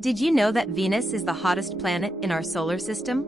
Did you know that Venus is the hottest planet in our solar system?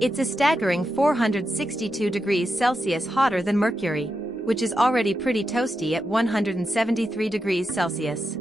It's a staggering 462 degrees Celsius hotter than Mercury, which is already pretty toasty at 173 degrees Celsius.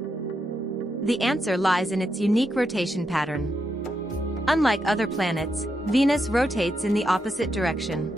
The answer lies in its unique rotation pattern. Unlike other planets, Venus rotates in the opposite direction.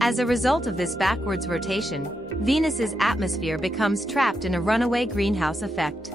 As a result of this backwards rotation, Venus's atmosphere becomes trapped in a runaway greenhouse effect.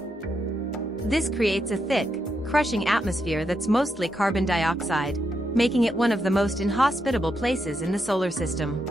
This creates a thick, crushing atmosphere that's mostly carbon dioxide, making it one of the most inhospitable places in the solar system.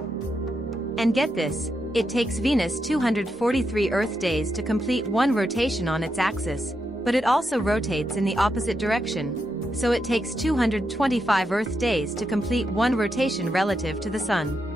And get this, it takes Venus 243 Earth days to complete one rotation on its axis, but it also rotates in the opposite direction, so it takes 225 Earth days to complete one rotation relative to the Sun.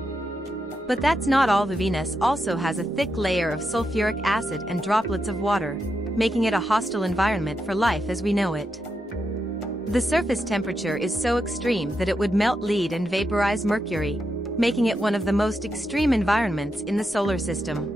But that's not all the Venus also has a thick layer of sulfuric acid and droplets of water, making it a hostile environment for life as we know it. The surface temperature is so extreme that it would melt lead and vaporize mercury, making it one of the most extreme environments in the solar system.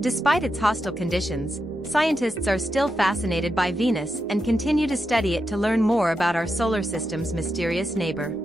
Despite its hostile conditions, scientists are still fascinated by Venus and continue to study it to learn more about our solar system's mysterious neighbor.